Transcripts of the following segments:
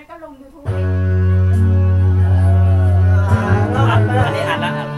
แล้วก็ลงยูทูบเองอัดอันนี้อัดละอัด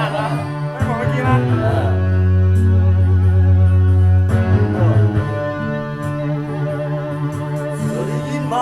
อัดละไม่บอกเมื่อกี้นะไหม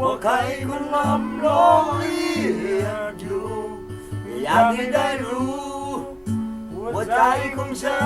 ว่าใครคนนำร้องเรียกอยู่อยากให้ได้รู้ ว่าใจของฉั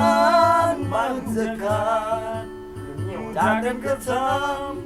นมันจะขาดจากเดิมกับซ้ำ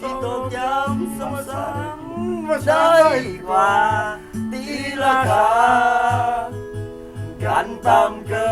ที่ตกย้ำซ้ำซ้ำได้กว่าตีราคากันตามเกิ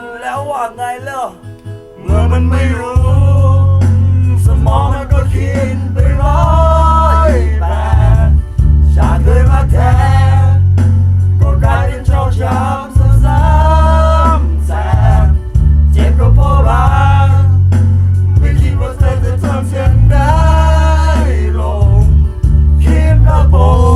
นแล้วว่าไงเล่าเมื่อมันไม่รู้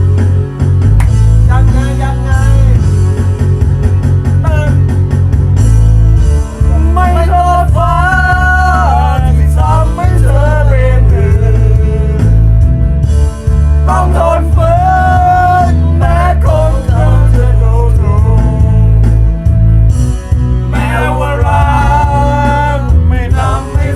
Thank you.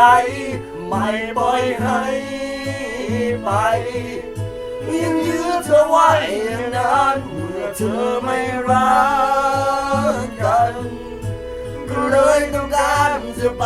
ใจไม่ปล่อยให้ไปยังยื้อเธอไว้นานเมื่อเธอไม่รักกันก็เลยต้องการจะไป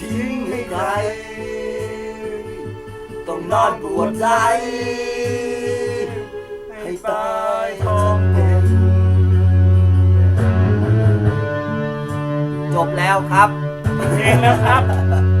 ทิ้งให้ใคร ต้องนอนปวดใจ ให้ตายทั้เป็นจบแล้วครับ เองแล้วครับ